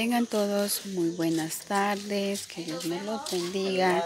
Tengan todos muy buenas tardes, que Dios me los bendiga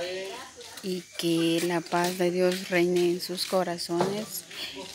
y que la paz de Dios reine en sus corazones.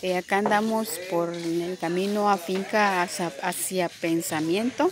Eh, acá andamos por el camino a finca hacia, pensamiento.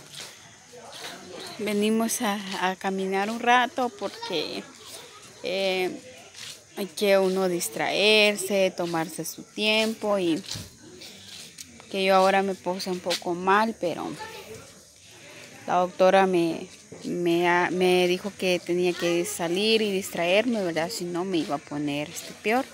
Venimos a, caminar un rato porque eh, hay que uno distraerse, tomarse su tiempo y que yo ahora me puse un poco mal, pero la doctora me, me, dijo que tenía que salir y distraerme, ¿verdad? Si no me iba a poner este peor.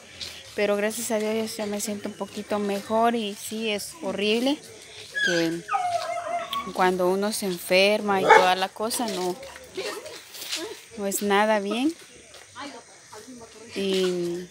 Pero gracias a Dios ya me siento un poquito mejor y sí es horrible que cuando uno se enferma y toda la cosa no, no es nada bien. Y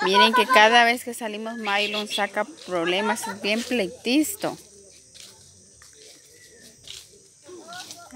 miren que cada vez que salimos Mylon saca problemas, es bien pleitisto.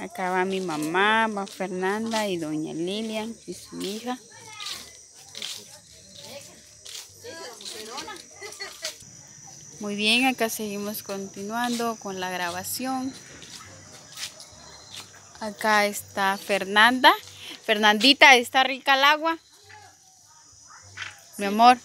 Acá va mi mamá, va Fernanda y doña Lilian y su hija. Muy bien, acá seguimos continuando con la grabación. Acá está Fernanda. Fernandita, ¿está rica el agua? Mi amor,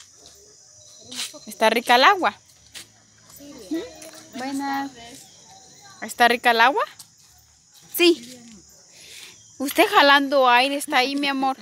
¿está rica el agua? Buenas. ¿Está rica el agua? Sí. Usted jalando aire está ahí, mi amor.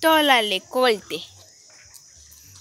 Toda la colte.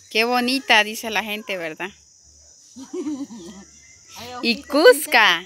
Qué bonita, dice la gente, ¿verdad? Y Cusca.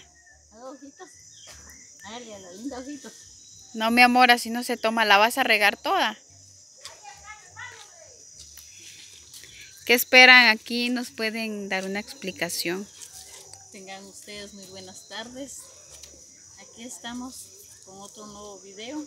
No, mi amor, así no se toma. La vas a regar toda. ¿Qué esperan aquí? ¿Nos pueden dar una explicación? Tengan ustedes muy buenas tardes. Aquí estamos con otro nuevo video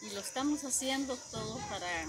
y lo estamos haciendo todo para,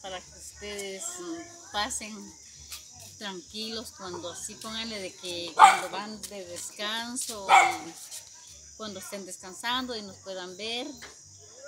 para que ustedes mm, pasen tranquilos cuando así pónganle de que cuando van de descanso cuando estén descansando y nos puedan ver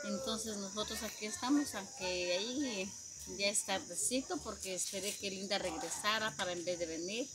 entonces nosotros aquí estamos aunque ahí ya es tardecito porque esperé que Linda regresara para en vez de venir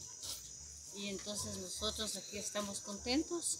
y entonces nosotros aquí estamos contentos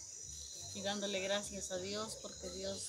y dándole gracias a Dios porque Dios,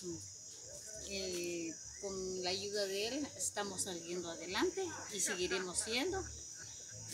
eh, con la ayuda de Él, estamos saliendo adelante y seguiremos siendo.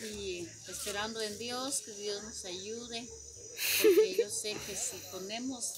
Y esperando en Dios, que Dios nos ayude, porque yo sé que si ponemos,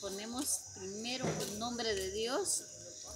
ponemos primero el nombre de Dios,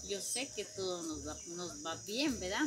yo sé que todo nos va, nos va bien, ¿verdad?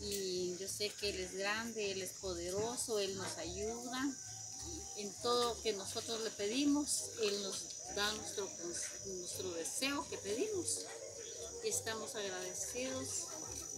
Y yo sé que Él es grande, Él es poderoso, Él nos ayuda. En todo que nosotros le pedimos, Él nos da nuestro, nuestro deseo que pedimos. Estamos agradecidos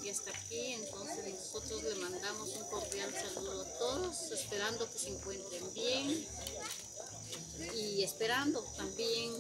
y hasta aquí, entonces nosotros le mandamos un cordial saludo a todos, esperando que se encuentren bien y esperando también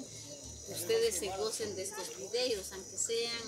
ustedes se gocen de estos videos, aunque sean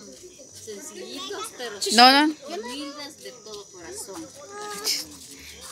sencillitos, pero no, humildes de todo corazón.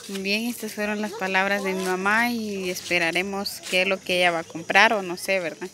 Bien, estas fueron las palabras de mi mamá y esperaremos qué es lo que ella va a comprar o no sé, ¿verdad?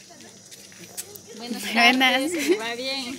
Buenas tardes, va bien.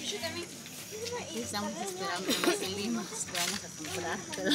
estamos esperando las limas que vamos a comprar, pero,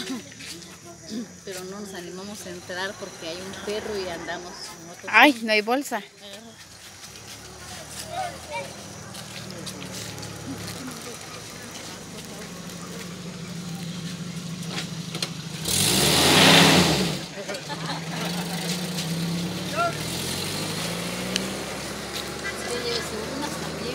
pero, no nos animamos a entrar porque hay un perro y andamos en otro Ay, no hay bolsa.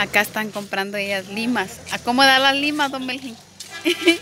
Acá están comprando ellas limas. ¿A cómo dar las limas, don Melgin?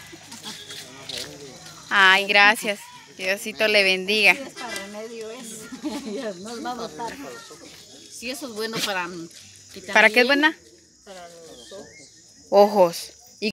Ay, gracias. Diosito le bendiga. Sí, eso es bueno para ¿Para qué es buena? Para los ojos. Ojos.